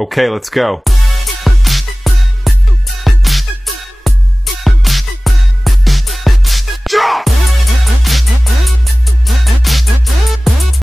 Okay, let's go.